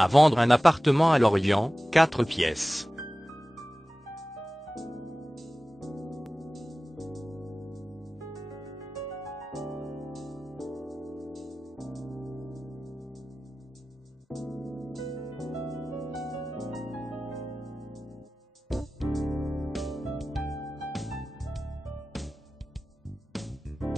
À vendre un appartement à Lorient, 4 pièces.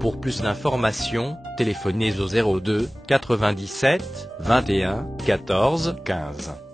Pour plus d'informations, téléphonez au 02 97 21 14 15.